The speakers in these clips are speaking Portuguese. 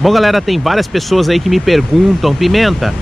Bom, galera, tem várias pessoas aí que me perguntam, Pimenta,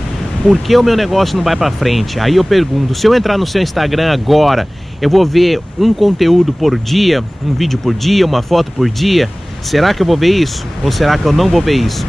por que o meu negócio não vai para frente? Aí eu pergunto, se eu entrar no seu Instagram agora, eu vou ver um conteúdo por dia, um vídeo por dia, uma foto por dia? Será que eu vou ver isso? Ou será que eu não vou ver isso?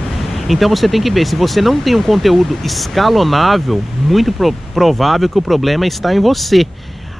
Então você tem que ver, se você não tem um conteúdo escalonável, muito pro provável que o problema está em você.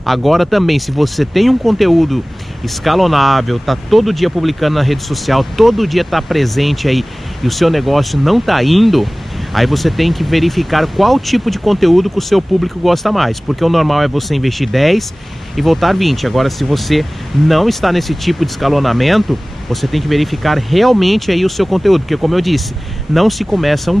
Agora também, se você tem um conteúdo escalonável, tá todo dia publicando na rede social, todo dia tá presente aí e o seu negócio não tá indo, aí você tem que verificar qual tipo de conteúdo que o seu público gosta mais, porque o normal é você investir 10 e voltar 20. Agora, se você não está nesse tipo de escalonamento, você tem que verificar realmente aí o seu conteúdo, porque como eu disse, não se começa um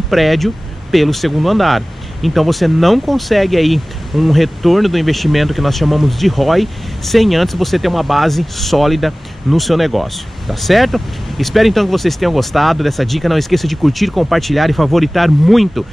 prédio pelo segundo andar. Então você não consegue aí um retorno do investimento que nós chamamos de ROI sem antes você ter uma base sólida no seu negócio, tá certo? Espero então que vocês tenham gostado dessa dica. Não esqueça de curtir, compartilhar e favoritar muito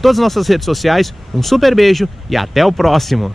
todas as nossas redes sociais. Um super beijo e até o próximo!